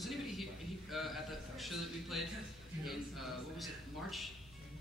Was anybody he, uh, at that show that we played in, uh, what was it, March?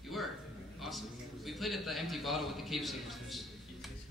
You were? Awesome. We played at the Empty Bottle with the Cave Singers.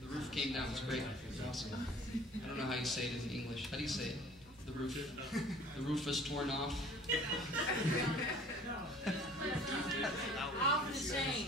The roof came down. It was great. Awesome. I don't know how you say it in English. How do you say it? The roof? The roof was torn off.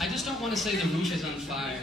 I just don't want to say the roof is on fire.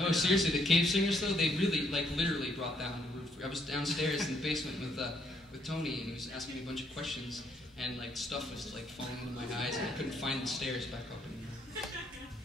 oh, seriously, the Cave Singers though, they really, like, literally brought down the roof. I was downstairs in the basement with uh, with Tony, and he was asking me a bunch of questions, and like stuff was like falling into my eyes, and I couldn't find the stairs back up anymore.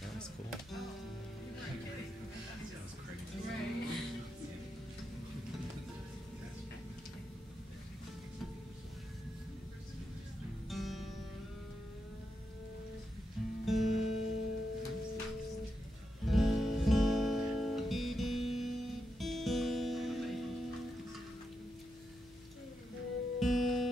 That was cool.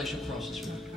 This one's called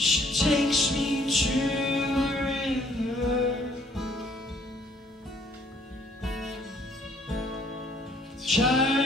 She takes me to river, child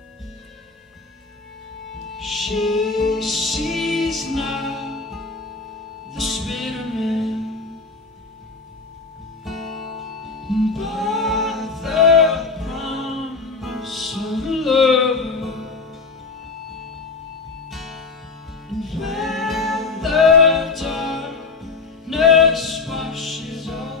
darkness washes off,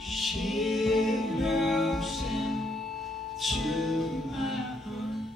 she moves into my arms.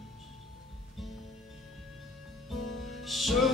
So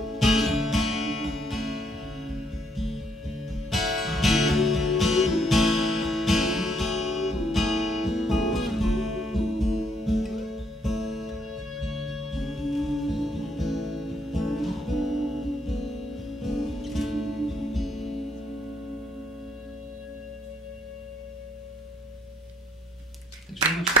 Gente.